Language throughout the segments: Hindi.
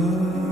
Oh.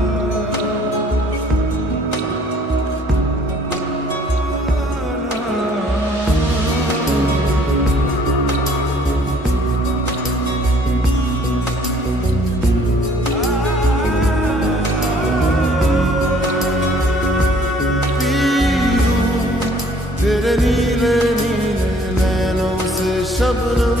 तेरे नीले नीले नैनों से शबनम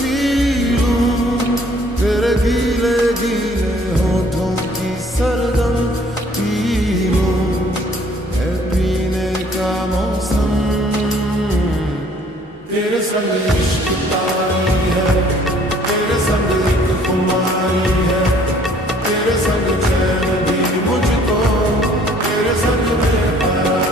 पीलू तेरे गीले गीले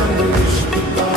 unleashed the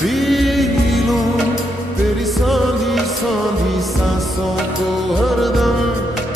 पी लूँ तेरी सांधी सांधी सांसों को हरदम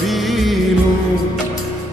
पी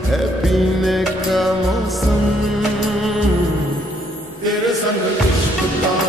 है पीने का मौसम, तेरे संग इश्क का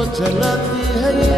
तो जलाती है